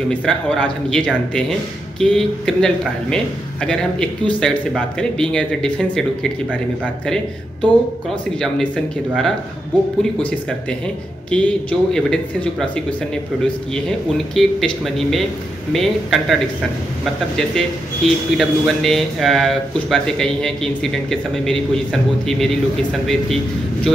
शिव मिश्रा और आज हम ये जानते हैं कि क्रिमिनल ट्रायल में अगर हम एक्यूज साइड से बात करें being as a defence advocate के बारे में बात करें तो क्रॉस एग्जामिनेशन के द्वारा वो पूरी कोशिश करते हैं कि जो एविडेंसेस जो प्रोसिक्यूशन ने प्रोड्यूस किए हैं उनके टेस्ट मनी में में कंट्राडिक्शन है। मतलब जैसे कि पी डब्ल्यू वन ने आ, कुछ बातें कही हैं कि इंसिडेंट के समय मेरी पोजीशन वो थी मेरी लोकेशन वे थी जो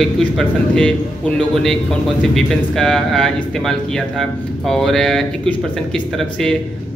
इक्कीस पर्सन थे, उन लोगों ने कौन कौन से वेपन्स का इस्तेमाल किया था? और इक्कीस पर्सन किस तरफ़ से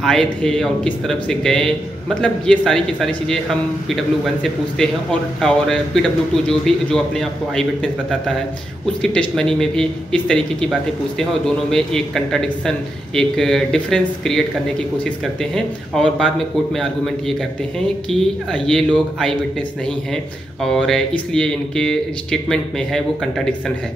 आए थे और किस तरफ़ से गए? मतलब ये सारी की सारी चीज़ें हम पी डब्ल्यू वन से पूछते हैं और और पी डब्ल्यू टू जो भी, जो अपने आप को आई विटनेस बताता है, उसकी टेस्ट मनी में भी इस तरीके की बातें पूछते हैं और दोनों में एक कंट्राडिक्शन एक डिफरेंस क्रिएट करने की कोशिश करते हैं और बाद में कोर्ट में आर्गूमेंट ये करते हैं कि ये लोग आई विटनेस नहीं हैं और इसलिए इनके स्टेटमेंट में है, वो कंट्राडिक्शन है।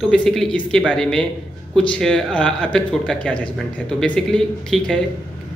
तो बेसिकली इसके बारे में कुछ अपेक्स कोर्ट का क्या जजमेंट है? तो बेसिकली ठीक है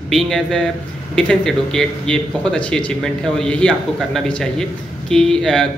being as a defence advocate ये बहुत अच्छी अचीवमेंट है और यही आपको करना भी चाहिए कि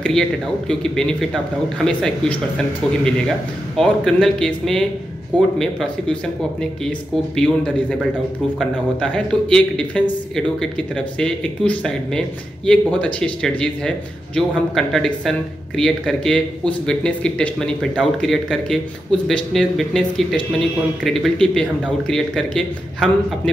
क्रिएट डाउट क्योंकि बेनिफिट ऑफ़ डाउट हमेशा एक्यूज पर्सन को ही मिलेगा। और क्रिमिनल केस में कोर्ट में प्रोसिक्यूशन को अपने केस को beyond the reasonable doubt prove करना होता है। तो एक डिफेंस एडवोकेट की तरफ़ से एक्यूज साइड में ये एक बहुत अच्छी स्ट्रेटजीज है जो हम कंट्राडिक्शन क्रिएट करके, उस विटनेस की टेस्ट मनी पर डाउट क्रिएट करके, उस विटनेस की टेस्ट मनी को हम क्रेडिबिलिटी पे हम डाउट क्रिएट करके हम अपने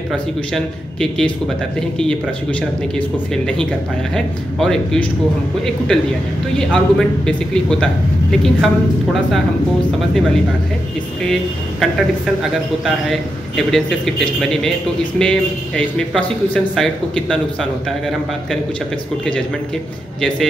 प्रोसिक्यूशन के केस को बताते हैं कि ये प्रोसिक्यूशन अपने केस को फेल नहीं कर पाया है और एक्यूज को हमको एक्विटल दिया जाए। तो ये आर्गूमेंट बेसिकली होता है। लेकिन हम थोड़ा सा हमको समझने वाली बात है, इसके कंट्राडिक्शन अगर होता है एविडेंसेस की टेस्ट मनी में तो इसमें इसमें प्रोसिक्यूशन साइड को कितना नुकसान होता है? अगर हम बात करें कुछ अपेक्स कोर्ट के जजमेंट के, जैसे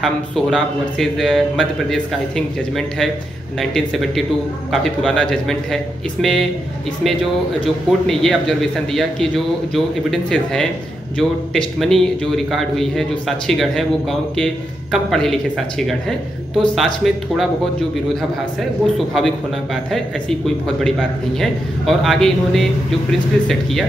हम सोहराब वर्सेज मध्य प्रदेश का आई थिंक जजमेंट है 1972 काफ़ी पुराना जजमेंट है। इसमें इसमें जो जो कोर्ट ने ये ऑब्जर्वेशन दिया कि जो जो एविडेंसेस हैं जो टेस्ट मनी जो रिकॉर्ड हुई है, जो साक्षीगढ़ है, वो गाँव के कम पढ़े लिखे साक्षीगढ़ हैं। तो साक्ष में थोड़ा बहुत जो विरोधाभास है, वो स्वाभाविक होना बात है, ऐसी कोई बहुत बड़ी बात नहीं है। और आगे इन्होंने जो प्रिंसिपल सेट किया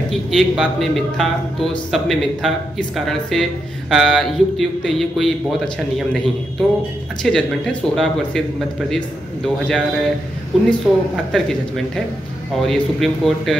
कि एक बात में मिथ्या तो सब में मिथ्या, इस कारण से युक्त युक्त ये कोई बहुत अच्छा नियम नहीं है। तो अच्छे जजमेंट है, सोहराब वर्सेज मध्य प्रदेश दो उन्नीस के जजमेंट है। और ये सुप्रीम कोर्ट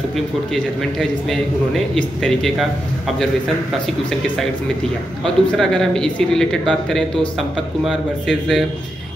सुप्रीम कोर्ट की जजमेंट है, जिसमें उन्होंने इस तरीके का ऑब्जर्वेशन प्रोसिक्यूशन के साइड में दिया। और दूसरा, अगर हम इसी रिलेटेड बात करें तो Sampath Kumar versus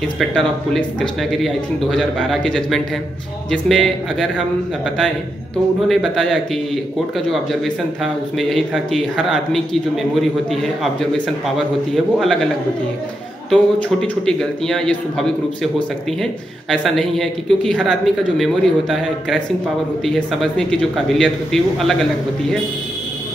inspector of police Krishnagiri I think 2012 के जजमेंट हैं, जिसमें अगर हम बताएँ तो उन्होंने बताया कि कोर्ट का जो ऑब्जर्वेशन था, उसमें यही था कि हर आदमी की जो मेमोरी होती है ऑब्जर्वेशन पावर होती है, वो अलग अलग होती है। तो छोटी छोटी गलतियाँ ये स्वाभाविक रूप से हो सकती हैं। ऐसा नहीं है कि क्योंकि हर आदमी का जो मेमोरी होता है क्रैसिंग पावर होती है, समझने की जो काबिलियत होती है, वो अलग अलग होती है।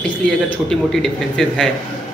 इसलिए अगर छोटी मोटी डिफरेंसेस है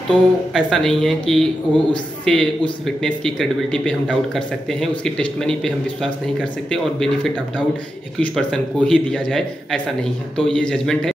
तो ऐसा नहीं है कि वो उससे, उस विटनेस की क्रेडिबिलिटी पे हम डाउट कर सकते हैं, उसकी टेस्टमनी पे हम विश्वास नहीं कर सकते और benefit of doubt accused person को ही दिया जाए, ऐसा नहीं है। तो ये जजमेंट है।